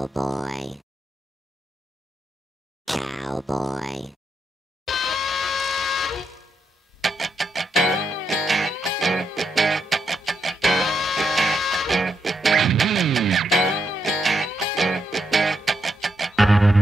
Cowboy. Cowboy.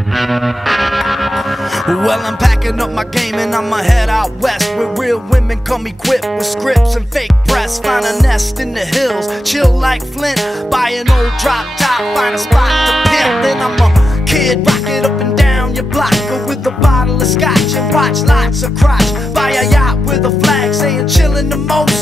Hmm. Well, I'm packing up my game and I'ma head out west. Where real women come equipped with scripts and fake breasts. Find a nest in the hills, chill like Flynt. Buy an old drop top, find a spot to pimp. Then I'm a kid, rock it up and down your block. With a bottle of scotch and watch lots of crotch. Buy a yacht with a flag saying chillin' the most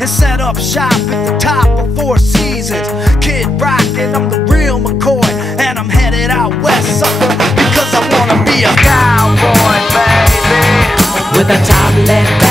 And set up shop at the top of Four Seasons. Kid rockin', I'm the real McCoy And I'm headed out west, sucker Because I wanna be a cowboy, baby. With a top let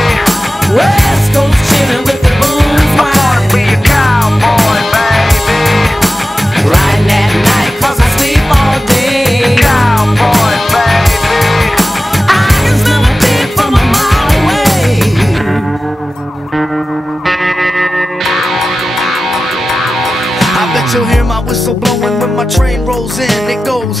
whistle blowing when my train rolls in. It goes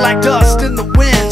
like dust in the wind.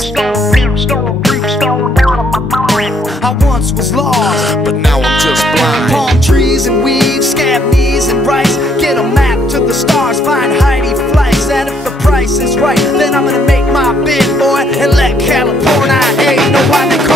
I once was lost, but now I'm just blind. palm trees and weeds, scab knees and rice. Get a map to the stars, find Heidi Fleiss. And if the price is right, then I'm gonna make my bid, boy, and let California ain't know why they call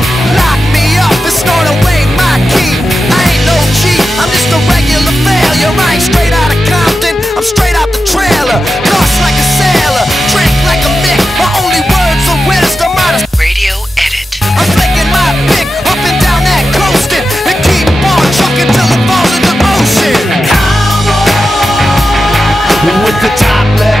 with the top left.